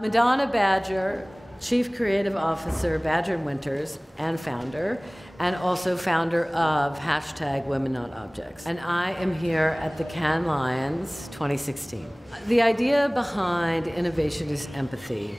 Madonna Badger, Chief Creative Officer, Badger Winters, and founder, and also founder of hashtag Women Not Objects. And I am here at the Cannes Lions 2016. The idea behind innovation is empathy,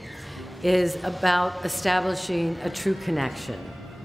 is about establishing a true connection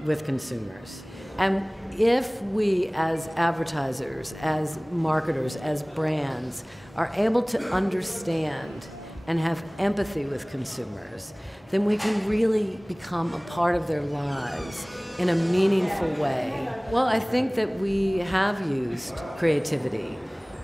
with consumers. And if we, as advertisers, as marketers, as brands, are able to understand and have empathy with consumers, then we can really become a part of their lives in a meaningful way. Well, I think that we have used creativity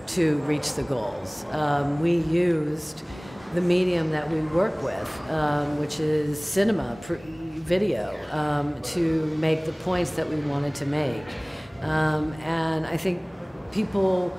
to reach the goals. Um, we used the medium that we work with, um, which is cinema, video, um, to make the points that we wanted to make. Um, and I think people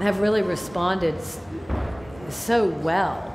have really responded so well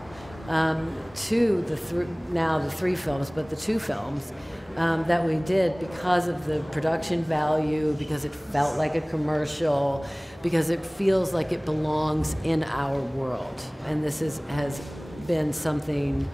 um, to the th- now the three films, but the two films um, that we did because of the production value, because it felt like a commercial, because it feels like it belongs in our world, and this is, has been something.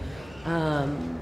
Um,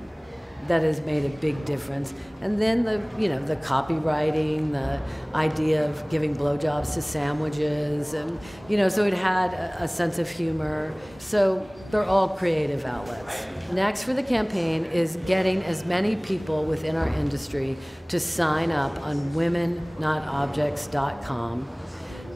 that has made a big difference. And then the, you know, the copywriting, the idea of giving blowjobs to sandwiches, and you know, so it had a, a sense of humor. So they're all creative outlets. Next for the campaign is getting as many people within our industry to sign up on womennotobjects.com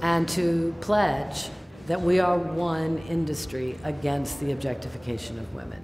and to pledge that we are one industry against the objectification of women.